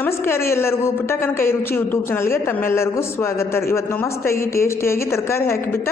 ನಮಸ್ಕಾರ ಎಲ್ಲರಿಗೂ. ಪುಟ್ಟ ಕೈ ರುಚಿ ಯೂಟ್ಯೂಬ್ ಚಾನಲ್ಗೆ ತಮ್ಮೆಲ್ಲರಿಗೂ ಸ್ವಾಗತ ರೀ. ಇವತ್ತು ನಾವು ಮಸ್ತಾಗಿ, ಟೇಸ್ಟಿಯಾಗಿ ತರಕಾರಿ ಹಾಕಿಬಿಟ್ಟ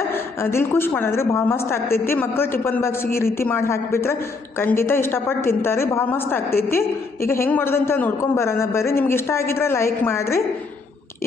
ದಿಲ್ ಖುಷ್ ಮಾಡಿದ್ರೆ. ಭಾಳ ಮಸ್ತ್ ಆಗ್ತೈತಿ. ಮಕ್ಕಳು ಟಿಫನ್ ಬಾಕ್ಸಿಗೆ ಈ ರೀತಿ ಮಾಡಿ ಹಾಕಿಬಿಟ್ರೆ ಖಂಡಿತ ಇಷ್ಟಪಟ್ಟು ತಿಂತಾರೆ. ಭಾಳ ಮಸ್ತ್ ಆಗ್ತೈತಿ. ಈಗ ಹೆಂಗೆ ಮಾಡೋದಂತ ನೋಡ್ಕೊಂಡು ಬರೋಣ ಬರ್ರಿ. ನಿಮ್ಗೆ ಇಷ್ಟ ಆಗಿದ್ರೆ ಲೈಕ್ ಮಾಡಿರಿ.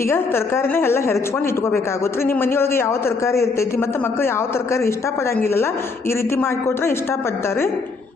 ಈಗ ತರಕಾರಿನ ಎಲ್ಲ ಹೆರಚ್ಕೊಂಡು ಇಟ್ಕೋಬೇಕಾಗುತ್ತೆ ರೀ. ನಿಮ್ಮ ಮನೆಯೊಳಗೆ ಯಾವ ತರಕಾರಿ ಇರ್ತೈತಿ ಮತ್ತು ಮಕ್ಕಳು ಯಾವ ತರಕಾರಿ ಇಷ್ಟಪಡಂಗಿಲ್ಲಲ್ಲ, ಈ ರೀತಿ ಮಾಡಿಕೊಟ್ರೆ ಇಷ್ಟಪಡ್ತಾರೆ.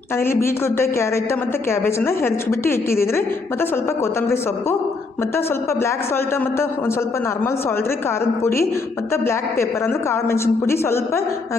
ನಾನಿಲ್ಲಿ ಬೀಟ್ರೂಟ್, ಕ್ಯಾರೆಟ್ ಮತ್ತು ಕ್ಯಾಬೇಜನ್ನು ಹೆರ್ಚ್ಬಿಟ್ಟು ಇಟ್ಟಿದ್ದೀನಿ ಮತ್ತು ಸ್ವಲ್ಪ ಕೊತ್ತಂಬರಿ ಸೊಪ್ಪು, ಮತ್ತು ಸ್ವಲ್ಪ ಬ್ಲ್ಯಾಕ್ ಸಾಲ್ಟ್, ಮತ್ತು ಒಂದು ಸ್ವಲ್ಪ ನಾರ್ಮಲ್ ಸಾಲ್ಟ್ ರೀ, ಖಾರದ ಪುಡಿ, ಮತ್ತು ಬ್ಲ್ಯಾಕ್ ಪೇಪರ್ ಅಂದ್ರೆ ಕಾಳು ಮೆಣಸಿನ ಪುಡಿ, ಸ್ವಲ್ಪ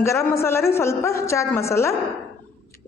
ಗರಂ ಮಸಾಲ ರೀ, ಸ್ವಲ್ಪ ಚಾಟ್ ಮಸಾಲ.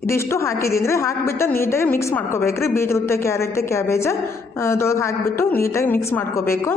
ಇದಿಷ್ಟು ಹಾಕಿದ್ದೀನಿ ರೀ ಹಾಕಿಬಿಟ್ಟು ನೀಟಾಗಿ ಮಿಕ್ಸ್ ಮಾಡ್ಕೋಬೇಕು ರೀ ಬೀಟ್ರೂಟ್, ಕ್ಯಾರೆಟ್, ಕ್ಯಾಬೇಜ ಅದೊಳಗೆ ಹಾಕಿಬಿಟ್ಟು ನೀಟಾಗಿ ಮಿಕ್ಸ್ ಮಾಡ್ಕೋಬೇಕು.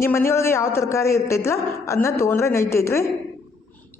ನಿಮ್ಮ ಮನೆಯೊಳಗೆ ಯಾವ ತರಕಾರಿ ಇರ್ತೈತಲ್ಲ ಅದನ್ನ ತೊಗೊಂಡ್ರೆ ರೀ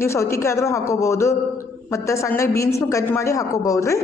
ನೀವು ಸೌತಿಕಾಯಿ ಆದರೂ ಹಾಕೋಬೋದು. ಮತ್ತು ಸಣ್ಣ ಬೀನ್ಸ್ನು ಕಟ್ ಮಾಡಿ ಹಾಕೋಬೋದು ರೀ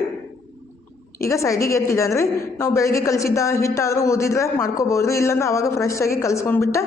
ಈಗ ಸೈಡಿಗೆ ಎತ್ತಿದ್ದಾನೆ ರೀ ನಾವು ಬೆಳಗ್ಗೆ ಕಲಿಸಿದ್ದ ಹಿಟ್ಟಾದರೂ ಊದಿದ್ರೆ ಮಾಡ್ಕೋಬೋದು ರೀ ಇಲ್ಲಾಂದ್ರೆ ಆವಾಗ ಫ್ರೆಶ್ ಆಗಿ ಕಲ್ಸ್ಕೊಂಡ್ಬಿಟ್ಟು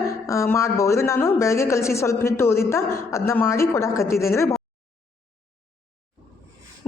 ಮಾಡ್ಬೋದು ರೀ ನಾನು ಬೆಳಗ್ಗೆ ಕಲಿಸಿ ಸ್ವಲ್ಪ ಹಿಟ್ಟು ಓದಿತ್ತ ಅದನ್ನ ಮಾಡಿ ಕೊಡಾಕತ್ತಿದ್ದೀನಿ ರೀ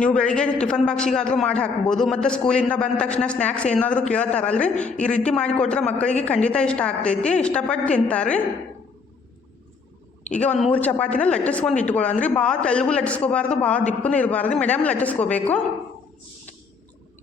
ನೀವು ಬೆಳಿಗ್ಗೆ ಟಿಫನ್ ಬಾಕ್ಸಿಗಾದರೂ ಮಾಡಿ ಹಾಕ್ಬೋದು, ಮತ್ತು ಸ್ಕೂಲಿಂದ ಬಂದ ತಕ್ಷಣ ಸ್ನ್ಯಾಕ್ಸ್ ಏನಾದರೂ ಕೇಳ್ತಾರಲ್ರಿ. ಈ ರೀತಿ ಮಾಡಿಕೊಟ್ರೆ ಮಕ್ಕಳಿಗೆ ಖಂಡಿತ ಇಷ್ಟ ಆಗ್ತೈತಿ. ಇಷ್ಟಪಟ್ಟು ತಿಂತಾರೆ ಈಗ ಒಂದು ಮೂರು ಚಪಾತಿನ ಲಟ್ಟಿಸ್ಕೊಂಡು ಇಟ್ಕೊಳ್ಳೋಣ ರೀ ಭಾಳ ತೆಳ್ಳಗೂ ಲಟ್ಟಿಸ್ಕೋಬಾರ್ದು ಭಾಳ ದಿಪ್ಪನೂ ಇರಬಾರ್ದು. ಮೇಡಮ್ ಲಟ್ಟಿಸ್ಕೋಬೇಕು.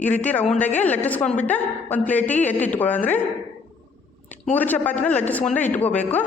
ಈ ರೀತಿ ರೌಂಡಾಗೆ ಲಟ್ಟಿಸ್ಕೊಂಡ್ಬಿಟ್ಟು ಒಂದು ಪ್ಲೇಟಿಗೆ ಎತ್ತಿ ಇಟ್ಕೊಳ್ಳೋಣ ರೀ ಮೂರು ಚಪಾತಿನ ಲಟ್ಟಿಸ್ಕೊಂಡೆ ಇಟ್ಕೋಬೇಕು.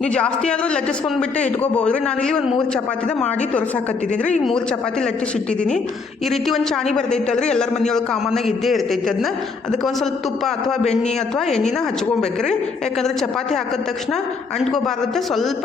ನೀವು ಜಾಸ್ತಿ ಆದರೂ ಲಟ್ಟಿಸ್ಕೊಂಡ್ಬಿಟ್ಟು ಇಟ್ಕೋಬೋದು ರೀ ನಾನಿಲ್ಲಿ ಒಂದು ಮೂರು ಚಪಾತಿದ ಮಾಡಿ ತೋರ್ಸಾಕತ್ತಿದ್ದೀನಿ ರೀ ಈ ಮೂರು ಚಪಾತಿ ಲಟ್ಟಿಸಿ ಇಟ್ಟಿದ್ದೀನಿ ಈ ರೀತಿ ಒಂದು ಚಾಣಿ ಬರ್ತೈತಲ್ರಿ ಎಲ್ಲರ ಮನೆಯೊಳಗೆ ಕಾಮನ್ನಾಗಿ ಇದ್ದೇ ಇರ್ತೈತೆ ಅದನ್ನ ಅದಕ್ಕೆ ಒಂದು ಸ್ವಲ್ಪ ತುಪ್ಪ ಅಥವಾ ಬೆಣ್ಣೆ ಅಥವಾ ಎಣ್ಣೆನ ಹಚ್ಕೊಬೇಕ್ರಿ. ಯಾಕಂದ್ರೆ ಚಪಾತಿ ಹಾಕಿದ ತಕ್ಷಣ ಅಂಟ್ಕೋಬಾರ್ದಂತೆ ಸ್ವಲ್ಪ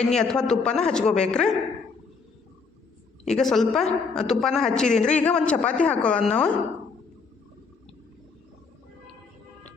ಎಣ್ಣೆ ಅಥವಾ ತುಪ್ಪನ ಹಚ್ಕೋಬೇಕ್ರಿ. ಈಗ ಸ್ವಲ್ಪ ತುಪ್ಪನ ಹಚ್ಚಿದ್ದೀನಿ ಈಗ ಒಂದು ಚಪಾತಿ ಹಾಕೋಣ ನಾವು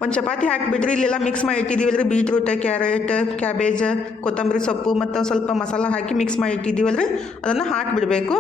ಒಂದು ಚಪಾತಿ ಹಾಕಿಬಿಟ್ರಿ ಇಲ್ಲೆಲ್ಲ ಮಿಕ್ಸ್ ಮಾಡಿ ಇಟ್ಟಿದ್ದೀವಲ್ರಿ ಬೀಟ್ರೂಟ್ ಕ್ಯಾರೆಟ್ ಕ್ಯಾಬೇಜ್ ಕೊತ್ತಂಬರಿ ಸೊಪ್ಪು ಮತ್ತು ಸ್ವಲ್ಪ ಮಸಾಲ ಹಾಕಿ ಮಿಕ್ಸ್ ಮಾಡಿ ಇಟ್ಟಿದ್ದೀವಲ್ರಿ ಅದನ್ನು ಹಾಕಿಬಿಡಬೇಕು.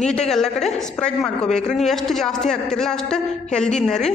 ನೀಟಾಗಿ ಎಲ್ಲ ಕಡೆ ಸ್ಪ್ರೆಡ್ ಮಾಡ್ಕೋಬೇಕ್ರಿ. ನೀವು ಎಷ್ಟು ಜಾಸ್ತಿ ಹಾಕ್ತಿರಲ್ಲ ಅಷ್ಟು ಹೆಲ್ದಿನ ರೀ.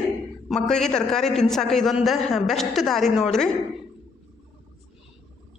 ಮಕ್ಕಳಿಗೆ ತರಕಾರಿ ತಿನ್ಸಕ್ಕೆ ಇದೊಂದು ಬೆಸ್ಟ್ ದಾರಿ ನೋಡ್ರಿ.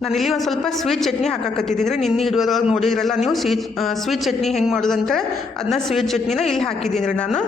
ನಾನಿಲ್ಲಿ ಒಂದು ಸ್ವಲ್ಪ ಸ್ವೀಟ್ ಚಟ್ನಿ ಹಾಕಾಕತ್ತಿದ್ದೀನಿ ರೀ ನಿನ್ನೆ ಇಡುವುದ್ರೊಳಗೆ ನೋಡಿದ್ರಲ್ಲ ನೀವು ಸ್ವೀಟ್ ಸ್ವೀಟ್ ಚಟ್ನಿ ಹೆಂಗೆ ಮಾಡೋದು ಅಂತೇಳಿ ಅದನ್ನ ಸ್ವೀಟ್ ಚಟ್ನಿನ ಇಲ್ಲಿ ಹಾಕಿದ್ದೀನಿ ರೀ ನಾನು.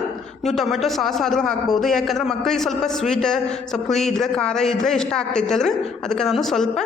ನೀವು ಟೊಮೆಟೊ ಸಾಸ್ ಆದರೂ ಹಾಕ್ಬೋದು, ಯಾಕಂದ್ರೆ ಮಕ್ಕಳಿಗೆ ಸ್ವಲ್ಪ ಸ್ವೀಟ್ ಸ್ವಲ್ಪ ಹುಳಿ ಇದ್ರೆ, ಖಾರ ಇದ್ರೆ ಇಷ್ಟ ಆಗ್ತೈತಲ್ರಿ ಅದಕ್ಕೆ ನಾನು ಸ್ವಲ್ಪ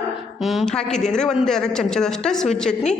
ಹಾಕಿದ್ದೀನಿ ರೀ. ಒಂದು ಎರಡು ಚಮಚದಷ್ಟು ಸ್ವೀಟ್ ಚಟ್ನಿ.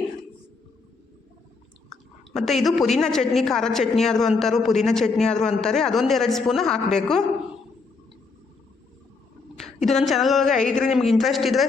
ಮತ್ತು ಇದು ಪುದೀನ ಚಟ್ನಿ, ಖಾರ ಚಟ್ನಿ ಆದರೂ ಅಂತಾರೋ, ಪುದೀನ ಚಟ್ನಿ ಆದರೂ ಅಂತಾರೆ, ಅದೊಂದು ಎರಡು ಸ್ಪೂನ್ ಹಾಕಬೇಕು. ಇದು ನನ್ನ ಚಾನಲ್ ಒಳಗೆ ಐತ್ರಿ ನಿಮ್ಗೆ ಇಂಟ್ರೆಸ್ಟ್ ಇದ್ರೆ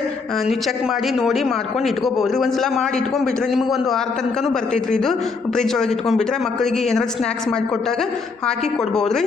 ನೀವು ಚೆಕ್ ಮಾಡಿ, ನೋಡಿ, ಮಾಡ್ಕೊಂಡು ಇಟ್ಕೋಬೋದು. ರೀ ಒಂದು ಸಲ ಮಾಡಿ ಇಟ್ಕೊಂಡ್ಬಿಟ್ರೆ ನಿಮ್ಗೆ ಒಂದು ವಾರ ತನಕನೂ ಬರ್ತೈತ್ರಿ ರೀ ಇದು. ಫ್ರಿಜ್ ಒಳಗೆ ಇಟ್ಕೊಂಡ್ಬಿಟ್ರೆ ಮಕ್ಕಳಿಗೆ ಏನಾರು ಸ್ನ್ಯಾಕ್ಸ್ ಮಾಡಿಕೊಟ್ಟಾಗ ಹಾಕಿ ಕೊಡ್ಬೋದು ರೀ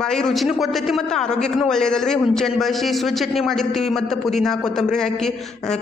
ಬಾಯಿ ರುಚಿನೂ ಕೊಡ್ತೈತಿ ಮತ್ತು ಆರೋಗ್ಯಕ್ಕೂ ಒಳ್ಳೇದಲ್ರಿ. ಹುಂಚೆಹಣ್ಣು ಬಳಸಿ ಸ್ವೀಟ್ ಚಟ್ನಿ ಮಾಡಿರ್ತೀವಿ ಮತ್ತು ಪುದೀನಾ, ಕೊತ್ತಂಬರಿ ಹಾಕಿ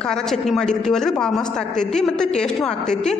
ಖಾರ ಚಟ್ನಿ ಮಾಡಿರ್ತೀವಲ್ರಿ. ಭಾಳ ಮಸ್ತ್ ಆಗ್ತೈತಿ ಮತ್ತು ಟೇಸ್ಟ್ನೂ ಆಗ್ತೈತಿ.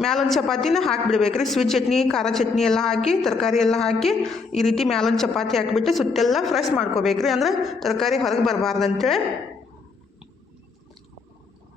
ಮ್ಯಾಲೊಂದು ಚಪಾತಿನ ಹಾಕಿಬಿಡ್ಬೇಕು ರೀ ಸ್ವೀಟ್ ಚಟ್ನಿ, ಖಾರ ಚಟ್ನಿ ಎಲ್ಲ ಹಾಕಿ, ತರಕಾರಿ ಎಲ್ಲ ಹಾಕಿ ಈ ರೀತಿ ಮ್ಯಾಲೊಂದು ಚಪಾತಿ ಹಾಕಿಬಿಟ್ಟು ಸುತ್ತೆಲ್ಲ ಫ್ರೆಶ್ ಮಾಡ್ಕೋಬೇಕ್ರಿ. ಅಂದ್ರೆ ತರಕಾರಿ ಹೊರಗೆ ಬರಬಾರ್ದಂತೇಳಿ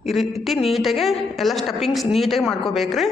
ಈ ರೀತಿ ನೀಟಾಗೆ ಎಲ್ಲ ಸ್ಟಫಿಂಗ್ಸ್ ನೀಟಾಗಿ ಮಾಡ್ಕೋಬೇಕ್ರಿ.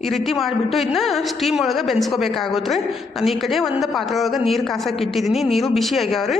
ಈ ರೀತಿ ಮಾಡಿಬಿಟ್ಟು ಇದನ್ನ ಸ್ಟೀಮ್ ಒಳಗೆ ಬೆನ್ಸ್ಕೋಬೇಕಾಗುತ್ತೆ ರೀ. ನಾನು ಈ ಕಡೆ ಒಂದು ಪಾತ್ರೆ ಒಳಗೆ ನೀರು ಕಾಸಕ್ಕೆ ಇಟ್ಟಿದ್ದೀನಿ. ನೀರು ಬಿಸಿ ಆಗ್ಯಾವ್ರಿ.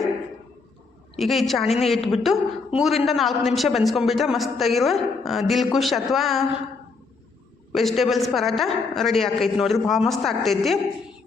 ಈಗ ಈ ಚಾಣಿನ ಇಟ್ಬಿಟ್ಟು ಮೂರಿಂದ ನಾಲ್ಕು ನಿಮಿಷ ಬೆನ್ಸ್ಕೊಂಡ್ಬಿಟ್ರೆ ಮಸ್ತಾಗಿರುವ ದಿಲ್ ಖುಷ್ ಅಥವಾ ವೆಜಿಟೇಬಲ್ಸ್ ಪರಾಟ ರೆಡಿ ಆಕೈತಿ ನೋಡಿರಿ. ಭಾಳ ಮಸ್ತ್ ಆಗ್ತೈತಿ.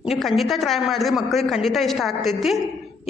ನೀವು ಖಂಡಿತ ಟ್ರೈ ಮಾಡಿರಿ. ಮಕ್ಳಿಗೆ ಖಂಡಿತ ಇಷ್ಟ ಆಗ್ತೈತಿ.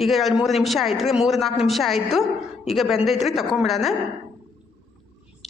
ಈಗ ಎರಡು ಮೂರು ನಿಮಿಷ ಆಯ್ತು ರೀ. ಮೂರು ನಾಲ್ಕು ನಿಮಿಷ ಆಯಿತು. ಈಗ ಬೆಂದೈತ್ರಿ ತಗೊಂಬಿಡೋಣ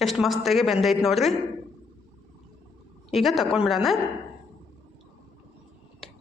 ಎಷ್ಟು ಮಸ್ತಾಗಿ ಬೆಂದೈತೆ ನೋಡಿರಿ. ಈಗ ತಗೊಂಡ್ಬಿಡೋಣ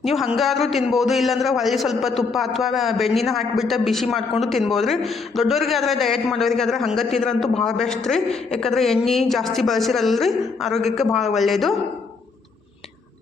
ನೀವು ಹಾಗಾದ್ರೂ ತಿನ್ಬೋದು, ಇಲ್ಲಾಂದ್ರೆ ಹೊಳ್ಳಿ ಸ್ವಲ್ಪ ತುಪ್ಪ ಅಥವಾ ಬೆಣ್ಣಿನ ಹಾಕಿಬಿಟ್ಟು ಬಿಸಿ ಮಾಡಿಕೊಂಡು ತಿನ್ಬೋದು ರೀ ದೊಡ್ಡವ್ರಿಗೆ ಆದರೆ ಡಯಟ್ ಮಾಡೋರಿಗೆ ಆದ್ರೆ ಹಂಗೆ ತಿಂದ್ರಂತೂ ಭಾಳ ಬೆಸ್ಟ್ ರೀ. ಯಾಕಂದರೆ ಎಣ್ಣೆ ಜಾಸ್ತಿ ಬಳಸಿರಲ್ಲ ರೀ ಆರೋಗ್ಯಕ್ಕೆ ಭಾಳ ಒಳ್ಳೆಯದು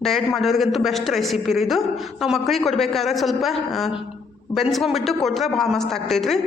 ಡಯಟ್ ಮಾಡೋರಿಗಂತೂ ಬೆಸ್ಟ್ ರೆಸಿಪಿ ರೀ ಇದು. ನಾವು ಮಕ್ಕಳಿಗೆ ಕೊಡಬೇಕಾದ್ರೆ ಸ್ವಲ್ಪ ಬೆನ್ಸ್ಕೊಂಡ್ಬಿಟ್ಟು ಕೊಟ್ರೆ ಭಾಳ ಮಸ್ತ್ ಆಗ್ತೈತೆ ರೀ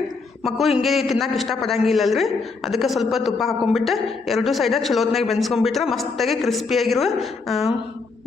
ಮಕ್ಕಳು ಹಿಂಗೆ ತಿನ್ನಕ್ಕೆ ಇಷ್ಟಪಡಂಗಿಲ್ಲಲ್ರಿ. ಅದಕ್ಕೆ ಸ್ವಲ್ಪ ತುಪ್ಪ ಹಾಕೊಂಡ್ಬಿಟ್ಟು, ಎರಡೂ ಸೈಡಾಗ ಚಲೋತ್ನಾಗ ಬೆನ್ಸ್ಕೊಂಡ್ಬಿಟ್ರೆ ಮಸ್ತಾಗಿ ಕ್ರಿಸ್ಪಿಯಾಗಿರುವ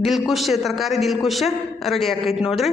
ದಿಲ್ಕುಶ್ ತರಕಾರಿ ದಿಲ್ಕುಶ್ ರೆಡಿ ಆಕೈತಿ ನೋಡ್ರಿ.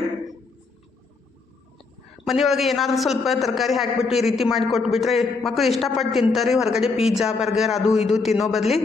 ಮನೆಯೊಳಗೆ ಏನಾದರೂ ಸ್ವಲ್ಪ ತರಕಾರಿ ಹಾಕಿಬಿಟ್ಟು ಈ ರೀತಿ ಮಾಡಿ ಕೊಟ್ಬಿಟ್ರೆ ಮಕ್ಕಳು ಇಷ್ಟಪಟ್ಟು ತಿಂತಾರೆ, ಹೊರಗಡೆ ಪಿಜ್ಜಾ ಬರ್ಗರ್ ಅದು ಇದು ತಿನ್ನೋ ಬದಲಿ.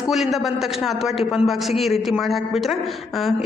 ಸ್ಕೂಲಿಂದ ಬಂದ ತಕ್ಷಣ ಅಥವಾ ಟಿಫನ್ ಬಾಕ್ಸಿಗೆ ಈ ರೀತಿ ಮಾಡಿ ಹಾಕಿಬಿಟ್ರೆ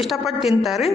ಇಷ್ಟಪಟ್ಟು ತಿಂತಾರೆ.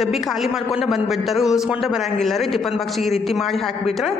ಡಬ್ಬಿ ಖಾಲಿ ಮಾಡ್ಕೊಂಡು ಬಂದುಬಿಡ್ತಾರೆ ಉಳಿಸ್ಕೊಂಡೇ ಬರೋಂಗಿಲ್ಲ ರೀ, ಟಿಫನ್ ಬಾಕ್ಸಿಗೆ ಈ ರೀತಿ ಮಾಡಿ ಹಾಕಿಬಿಟ್ರೆ.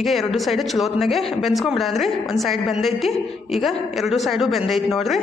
ಈಗ ಎರಡು ಸೈಡು ಚಲೋತ್ನಾಗೆ ಬೆನ್ಸ್ಕೊಂಬಿಡನ್ರಿ ಒಂದು ಸೈಡ್ ಬೆಂದೈತಿ. ಈಗ ಎರಡು ಸೈಡು ಬೆಂದೈತಿ ನೋಡ್ರಿ.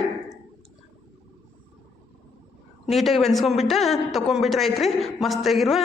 ನೀಟಾಗಿ ಬೆನ್ಸ್ಕೊಂಬಿಟ್ಟು ತೊಗೊಂಬಿಟ್ರೆ ಐತ್ರಿ ಮಸ್ತಾಗಿರುವ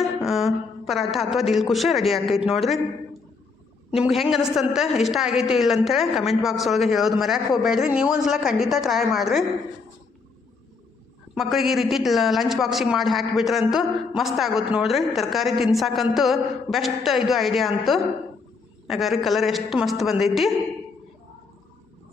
ಪರಾಠ ಅಥವಾ ದಿಲ್ ಖುಷಿ ರೆಡಿ ಆಕೈತಿ ನೋಡ್ರಿ. ನಿಮ್ಗೆ ಹೆಂಗೆ ಅನಿಸ್ತಂತ, ಇಷ್ಟ ಆಗೈತಿ ಇಲ್ಲ ಅಂತೇಳಿ ಕಮೆಂಟ್ ಬಾಕ್ಸ್ ಒಳಗೆ ಹೇಳೋದು ಮರ್ಯಾಕೆ ಹೋಗ್ಬೇಡ್ರಿ. ನೀವು ಒಂದ್ಸಲ ಖಂಡಿತ ಟ್ರೈ ಮಾಡಿರಿ. ಮಕ್ಕಳಿಗೆ ಈ ರೀತಿ ಲಂಚ್ ಬಾಕ್ಸಿಗೆ ಮಾಡಿ ಹಾಕಿಬಿಟ್ರಂತೂ ಮಸ್ತ್ ಆಗುತ್ತೆ ನೋಡ್ರಿ. ತರಕಾರಿ ತಿನ್ಸಾಕಂತೂ ಬೆಸ್ಟ್ ಇದು ಐಡಿಯಾ ಅಂತು. ಹಾಗಾದ್ರೆ ಕಲರ್ ಎಷ್ಟು ಮಸ್ತ್ ಬಂದೈತಿ?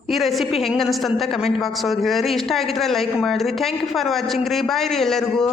ಈ ರೆಸಿಪಿ ಹೆಂಗೆ ಅನಿಸ್ತಂತ ಕಮೆಂಟ್ ಬಾಕ್ಸ್ ಒಳಗೆ ಹೇಳಿರಿ. ಇಷ್ಟ ಆಗಿದ್ರೆ ಲೈಕ್ ಮಾಡಿರಿ. ಥ್ಯಾಂಕ್ ಯು ಫಾರ್ ವಾಚಿಂಗ್ ರೀ. ಬಾಯ್ ರೀ ಎಲ್ಲರಿಗೂ.